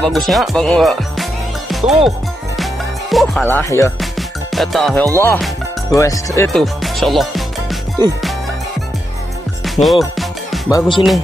bagusnya bang tuh. Uh kalah ya. Eta ya Allah. Guys itu insyaallah. Uh oh bagus ini.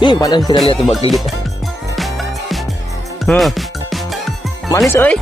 Ih mana kita lihat tuh bagi kita huh. manis oi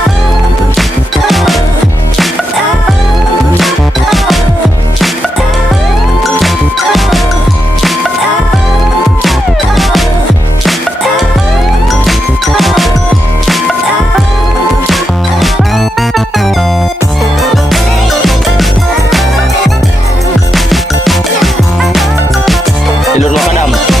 Lord Macadam.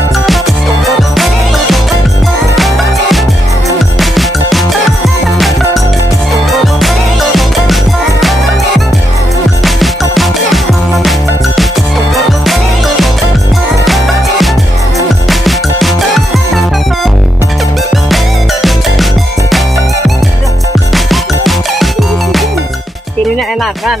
Ininya enak kan?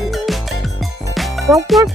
Bagus.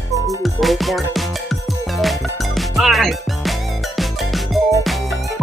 Ay,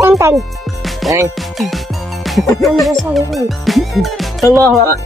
Enteng. Neng, Enteng besar ini. Allah.